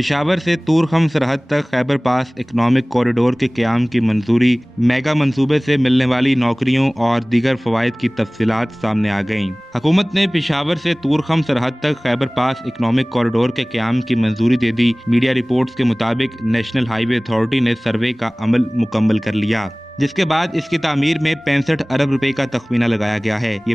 पिशावर से तूरखम सरहद तक खैबर पास इकोनॉमिक कॉरिडोर के क्याम की मंजूरी, मेगा मंसूबे से मिलने वाली नौकरियों और दीगर फवायद की तफसीत सामने आ गईं। हुकूमत ने पिशावर से तूरखम सरहद तक खैबर पास इकोनॉमिक कॉरिडोर के क्याम की मंजूरी दे दी। मीडिया रिपोर्ट्स के मुताबिक नेशनल हाईवे अथॉरिटी ने सर्वे का अमल मुकम्मल कर लिया। जिसके बाद इसकी तामीर में पैंसठ अरब रुपए का तखमीना लगाया गया है। ये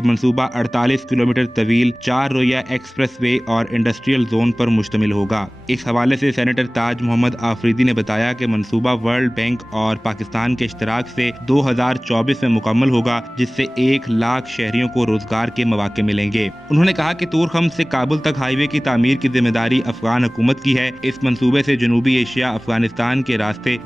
मनसूबा 48 किलोमीटर तवील, चार रोया एक्सप्रेस वे और इंडस्ट्रियल जोन पर मुश्तमिल होगा। इस हवाले से सेनेटर ताज मोहम्मद आफरीदी ने बताया कि मनसूबा वर्ल्ड बैंक और पाकिस्तान के इश्तराक से 2024 में मुकम्मल होगा, जिससे एक लाख शहरियों को रोज़गार के मौाक़े मिलेंगे। उन्होंने कहा की तूरखम से काबुल तक हाईवे की तमीर की ज़िम्मेदारी अफगान हुकूमत की है। इस मनसूबे से जनूबी एशिया अफ़गानिस्तान के रास्ते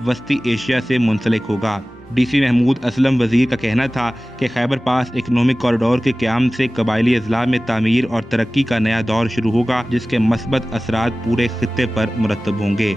वस्ती एशिया से मुंसलिक होगा। डीसी महमूद असलम वज़ीर का कहना था कि खैबर पास इकनॉमिक कॉरिडोर के क्याम से कबायली अजला में तमीर और तरक्की का नया दौर शुरू होगा, जिसके मस्बत असरा पूरे खत्े पर मुरतब होंगे।